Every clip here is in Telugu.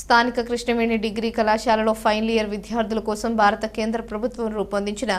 స్థానిక కృష్ణవేణి డిగ్రీ కళాశాలలో ఫైనల్ ఇయర్ విద్యార్థుల కోసం భారత కేంద్ర ప్రభుత్వం రూపొందించిన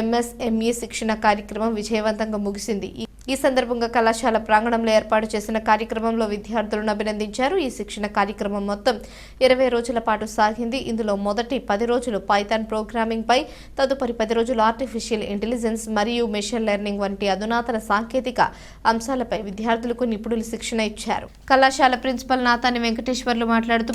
ఎంఎస్ఎంఈ శిక్షణ కార్యక్రమం విజయవంతంగా ముగిసింది. ఈ- సందర్భంగా కళాశాల ప్రాంగణంలో ఏర్పాటు చేసిన కార్యక్రమంలో విద్యార్థులను అభినందించారు. ఈ శిక్షణ కార్యక్రమం మొత్తం ఇరవై రోజుల పాటు సాగింది. ఇందులో మొదటి పది రోజులు పైథాన్ ప్రోగ్రామింగ్ పై తదుపరి పది రోజులు ఆర్టిఫిషియల్ ఇంటెలిజెన్స్ మరియు మెషిన్ లెర్నింగ్ వంటి అధునాతన సాంకేతిక అంశాలపై విద్యార్థులకు నిపుణులు శిక్షణ ఇచ్చారు. కళాశాల ప్రిన్సిపల్ నాతాని వెంకటేశ్వర్లు మాట్లాడుతూ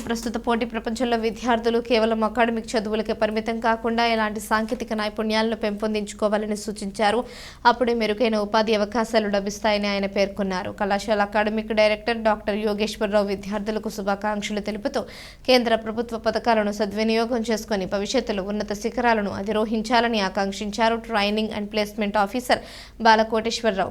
ప్రస్తుత పోటీ ప్రపంచంలో విద్యార్థులు కేవలం అకాడమిక్ చదువులకే పరిమితం కాకుండా ఎలాంటి సాంకేతిక నైపుణ్యాలను పెంపొందించుకోవాలని సూచించారు. అప్పుడే మెరుగైన ఉపాధి అవకాశాలు లభిస్తాయని ఆయన పేర్కొన్నారు. కళాశాల అకాడమిక్ డైరెక్టర్ డాక్టర్ యోగేశ్వరరావు విద్యార్థులకు శుభాకాంక్షలు తెలుపుతూ కేంద్ర ప్రభుత్వ పథకాలను సద్వినియోగం చేసుకుని భవిష్యత్తులో ఉన్నత శిఖరాలను అధిరోహించాలని ఆకాంక్షించారు training and placement officer Balakoteswararao.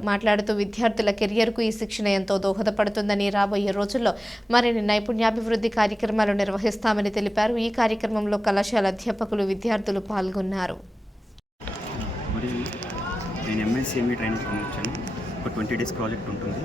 మాట్లాడుతూ విద్యార్థుల కెరియర్కు ఈ శిక్షణ ఎంతో దోహదపడుతుందని రాబోయే రోజుల్లో మరిన్ని నైపుణ్యాభివృద్ధి కార్యక్రమాలు నిర్వహిస్తామని తెలిపారు. ఈ కార్యక్రమంలో కళాశాల అధ్యాపకులు విద్యార్థులు పాల్గొన్నారు. నేను ఎంఎస్సీఎంఈ ట్రైనింగ్ పొందొచ్చాను. ఒక ట్వంటీ డేస్ ప్రాజెక్ట్ ఉంటుంది.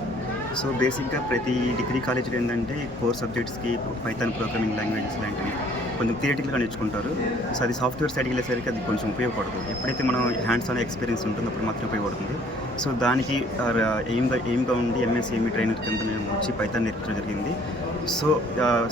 సో బేసిక్గా ప్రతి డిగ్రీ కాలేజీలో ఏంటంటే కోర్ సబ్జెక్ట్స్కి పైథాన్ ప్రోగ్రామింగ్ లాంగ్వేజెస్ లాంటివి కొంచెం థియేటికల్గా నేర్చుకుంటారు. సో అది సాఫ్ట్వేర్ సైడ్కి వెళ్ళేసరికి అది కొంచెం ఉపయోగపడదు. ఎప్పుడైతే మనం హ్యాండ్స్ ఆన్ ఎక్స్పీరియన్స్ ఉంటుందో అప్పుడు మాత్రం ఉపయోగపడుతుంది. సో దానికి ఎయిమ్గా ఎయిమ్గా ఉండి ఎంఎస్సీఎంఈ ట్రైనర్ కింద మేము వచ్చి పైథాన్ నేర్పించడం జరిగింది. సో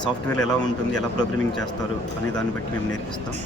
సాఫ్ట్వేర్ ఎలా ఉంటుంది ఎలా ప్రోగ్రామింగ్ చేస్తారు అనే దాన్ని బట్టి మేము నేర్పిస్తాం.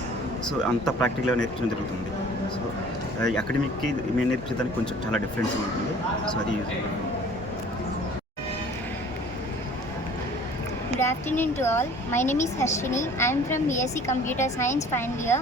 సో అంత ప్రాక్టికల్గా నేర్పించడం జరుగుతుంది. సో అకాడమిక్కి మేము నేర్పించడానికి కొంచెం చాలా డిఫరెన్స్ ఉంటుంది సో అది Good afternoon to all. My name is Harshini. I am from BSc Computer Science final year.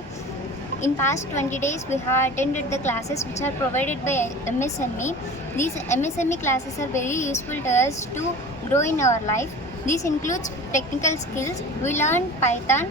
In past 20 days, we have attended the classes which are provided by MSME. These MSME classes are very useful to us to grow in our life. This includes technical skills. We learn Python.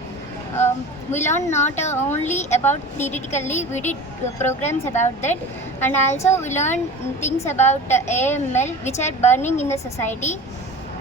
Um, we learn not uh, only about theoretically, we did uh, programs about that, and also we learn things about uh, AML which are burning in the society.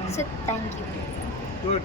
So, thank you. Good.